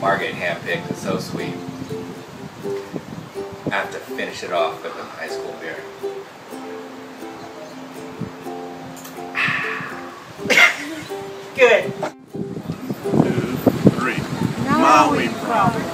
pineapple Margaret handpicked is so sweet. I have to finish it off with a high school beer. Good. two, three. Maui problem.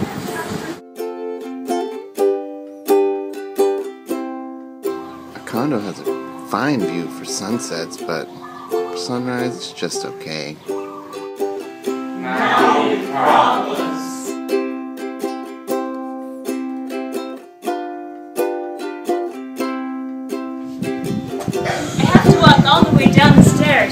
A condo has a fine view for sunsets, but for sunrise, it's just okay.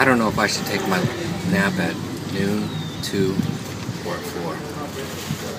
I don't know if I should take my nap at noon, two, or four.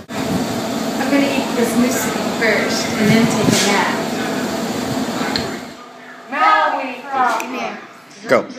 I'm gonna eat this muesli first and then take a nap. Maui problem. Go.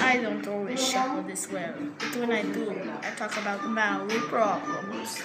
I don't always shuffle this well, but when I do, I talk about Maui problems.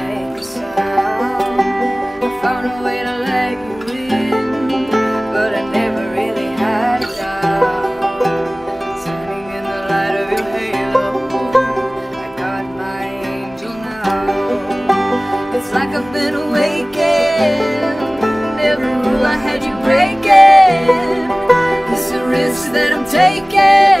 Risk that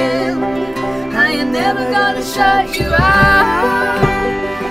I'm ain't never gonna shut you out.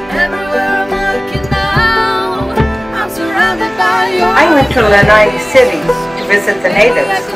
Everywhere I'm looking now, I'm surrounded by your. I went to Lanai City to visit the natives,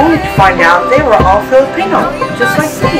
only to find out they were all Filipino, just like me.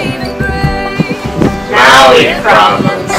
Now problems.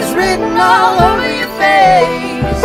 It's written all over your face.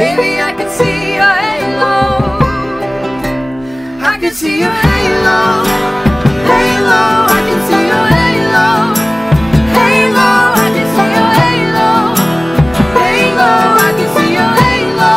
Baby, I can see can see your halo. Halo, I can see your halo. Halo, I can see your halo. Halo, I can see your halo.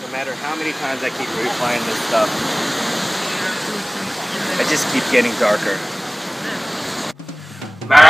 No matter how many times I keep replaying this stuff, I just keep getting darker.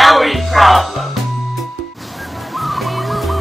Maui problem.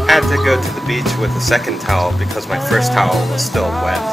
I had to go to the beach with a second towel because my first towel was still wet.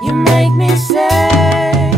You make me say.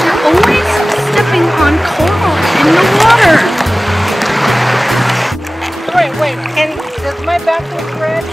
You're always stepping on coral in the water. Wait, wait, and does my back look red?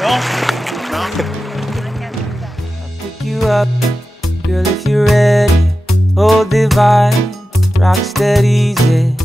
No. No. I pick you up, girl, if you're ready. Hold the vibe, rock steady, easy.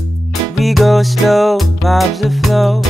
We go slow, vibes aflow.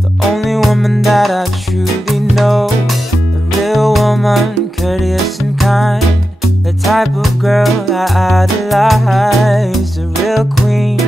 The only woman that I truly know, a real woman, courteous and kind. The type of girl I idolize, a real queen.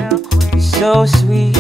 You're so sweet,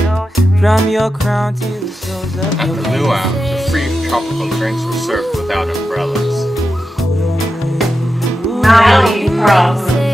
from your crown to the soles of At the luau, the free tropical drinks were served without umbrellas. Maui problems.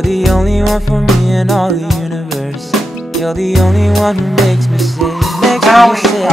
You're the only one for me in all the universe. You're the only one who makes me say, makes me say.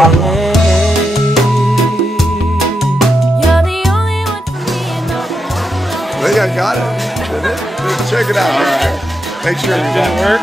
You're the only one for me and all I think I got it. Did it? Check it out. Make sure it didn't work.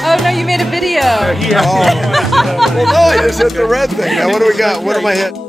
Oh no, you made a video. Oh. well, no, I just hit the red thing. Now, what do we got? What am I hitting?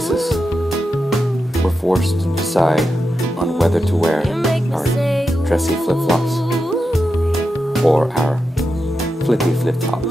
On a daily basis, we're forced to decide on whether to wear our dressy flip flops or our flippy flip flops.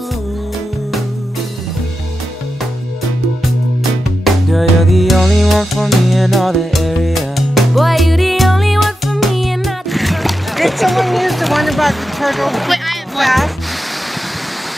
Girl, you're the only one for me in all the area. Boy, you the only one for me and not Did someone use the one about the turtle? Wait, I have one.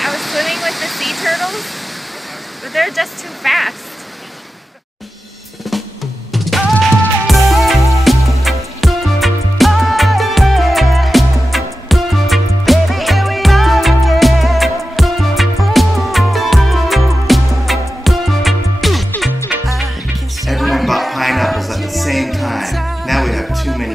I was swimming with the sea turtles, but they're just too fast.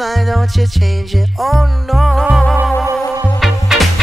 Mind, don't you change it. Oh no.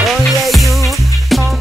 Oh yeah, you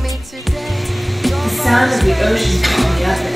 me today. The sound of the ocean other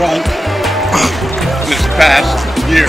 drunk this past year.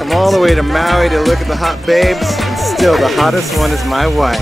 Come all the way to Maui to look at the hot babes, and still the hottest one is my wife.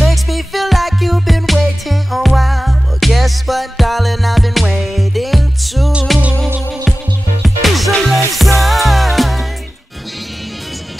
Makes me feel like you've been waiting a while. Well, guess what, darling, I've been waiting.